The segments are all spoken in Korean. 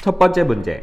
첫 번째 문제.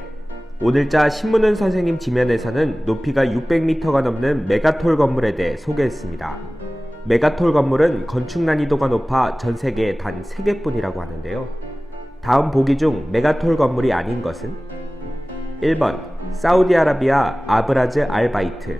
오늘자 신문은 선생님 지면에서는 높이가 600m가 넘는 메가톨 건물에 대해 소개했습니다. 메가톨 건물은 건축 난이도가 높아 전 세계에 단 3개뿐이라고 하는데요. 다음 보기 중 메가톨 건물이 아닌 것은 1번 사우디아라비아 아브라즈 알 바이트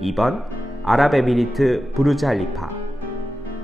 2번 아랍에미리트 부르즈 할리파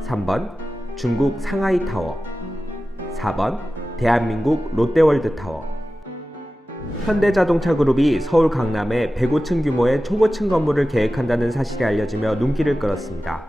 3번 중국 상하이 타워 4번 대한민국 롯데월드 타워 현대자동차 그룹이 서울 강남에 105층 규모의 초고층 건물을 계획한다는 사실이 알려지며 눈길을 끌었습니다.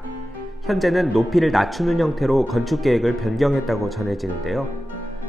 현재는 높이를 낮추는 형태로 건축 계획을 변경했다고 전해지는데요.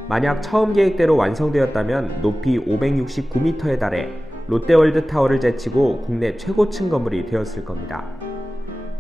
만약 처음 계획대로 완성되었다면 높이 569m에 달해 롯데월드 타워를 제치고 국내 최고층 건물이 되었을 겁니다.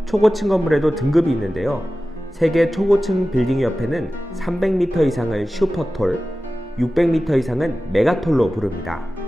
초고층 건물에도 등급이 있는데요. 세계 초고층 빌딩 옆에는 300m 이상을 슈퍼톨, 600m 이상은 메가톨로 부릅니다.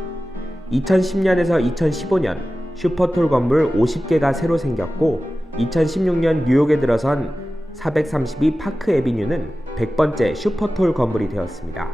2010년에서 2015년 슈퍼톨 건물 50개가 새로 생겼고 2016년 뉴욕에 들어선 432 파크 에비뉴는 100번째 슈퍼톨 건물이 되었습니다.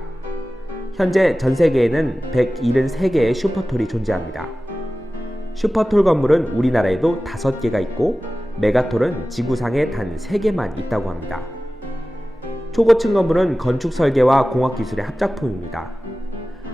현재 전 세계에는 173개의 슈퍼톨이 존재합니다. 슈퍼톨 건물은 우리나라에도 5개가 있고 메가톨은 지구상에 단 3개만 있다고 합니다. 초고층 건물은 건축 설계와 공학 기술의 합작품입니다.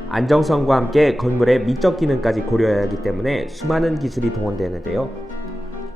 안정성과 함께 건물의 미적 기능까지 고려해야 하기 때문에 수많은 기술이 동원되는데요.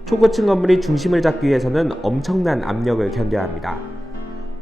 초고층 건물이 중심을 잡기 위해서는 엄청난 압력을 견뎌야 합니다.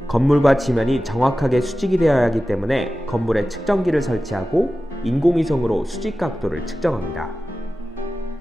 건물과 지면이 정확하게 수직이 되어야 하기 때문에 건물에 측정기를 설치하고 인공위성으로 수직 각도를 측정합니다.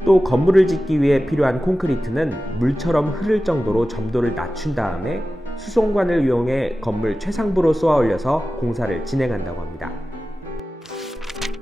또 건물을 짓기 위해 필요한 콘크리트는 물처럼 흐를 정도로 점도를 낮춘 다음에 수송관을 이용해 건물 최상부로 쏘아 올려서 공사를 진행한다고 합니다.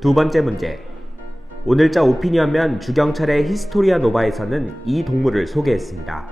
두 번째 문제. 오늘자 오피니언면 주경철의 히스토리아 노바에서는 이 동물을 소개했습니다.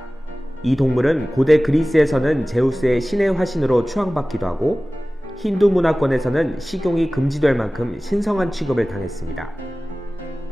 이 동물은 고대 그리스에서는 제우스의 신의 화신으로 추앙받기도 하고 힌두 문화권에서는 식용이 금지될 만큼 신성한 취급을 당했습니다.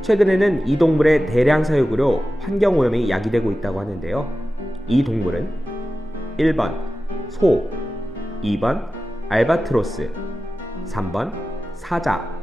최근에는 이 동물의 대량 사육으로 환경오염이 야기되고 있다고 하는데요. 이 동물은 1번 소, 2번 알바트로스, 3번 사자,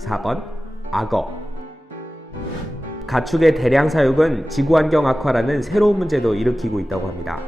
4번 악어. 가축의 대량 사육은 지구환경 악화라는 새로운 문제도 일으키고 있다고 합니다.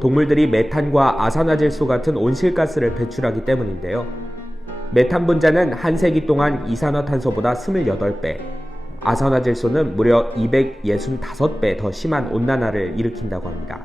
동물들이 메탄과 아산화질소 같은 온실가스를 배출하기 때문인데요. 메탄 분자는 한 세기 동안 이산화탄소보다 28배, 아산화질소는 무려 265배 더 심한 온난화를 일으킨다고 합니다.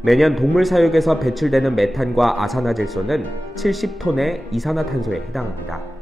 매년 동물 사육에서 배출되는 메탄과 아산화질소는 70톤의 이산화탄소에 해당합니다.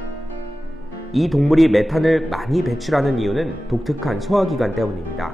이 동물이 메탄을 많이 배출하는 이유는 독특한 소화기관 때문입니다.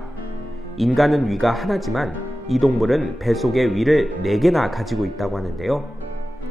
인간은 위가 하나지만 이 동물은 배 속에 위를 4개나 가지고 있다고 하는데요.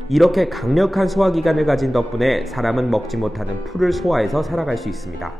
이렇게 강력한 소화기관을 가진 덕분에 사람은 먹지 못하는 풀을 소화해서 살아갈 수 있습니다.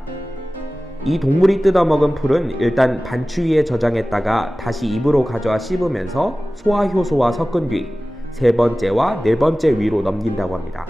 이 동물이 뜯어먹은 풀은 일단 반추위에 저장했다가 다시 입으로 가져와 씹으면서 소화효소와 섞은 뒤 세 번째와 네 번째 위로 넘긴다고 합니다.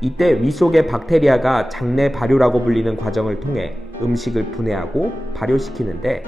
이때 위 속의 박테리아가 장내 발효라고 불리는 과정을 통해 음식을 분해하고 발효시키는데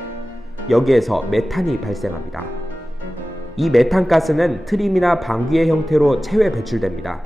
여기에서 메탄이 발생합니다. 이 메탄 가스는 트림이나 방귀의 형태로 체외 배출됩니다.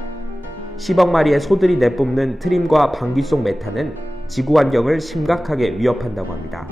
10억 마리의 소들이 내뿜는 트림과 방귀 속 메탄은 지구 환경을 심각하게 위협한다고 합니다.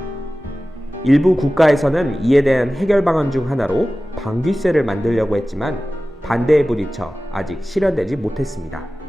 일부 국가에서는 이에 대한 해결 방안 중 하나로 방귀세를 만들려고 했지만 반대에 부딪혀 아직 실현되지 못했습니다.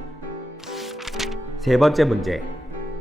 세 번째 문제.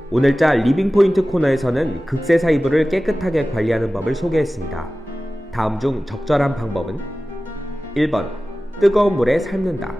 오늘자 리빙 포인트 코너에서는 극세 사 이불을 깨끗하게 관리하는 법을 소개했습니다. 다음 중 적절한 방법은 1번 뜨거운 물에 삶는다.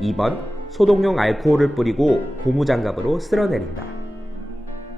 2번 소독용 알코올을 뿌리고 고무장갑으로 쓸어내린다.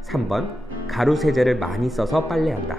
3번 가루 세제를 많이 써서 빨래한다.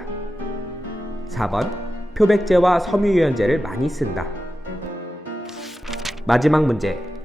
4번 표백제와 섬유유연제를 많이 쓴다. 마지막 문제.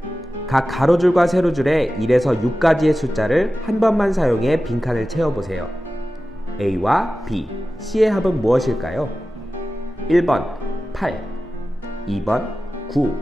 각 가로줄과 세로줄에 1에서 6까지의 숫자를 한 번만 사용해 빈칸을 채워보세요. A와 B, C의 합은 무엇일까요? 1번 8, 2번 9,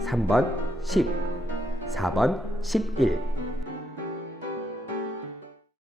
3번 10, 4번 11.